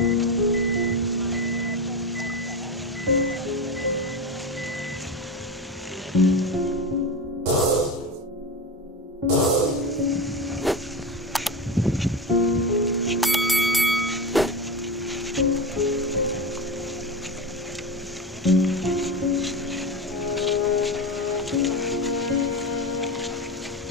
hari ini telah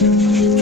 kembali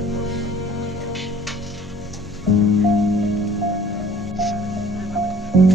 Enggak,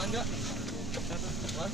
enggak. Satu, dua.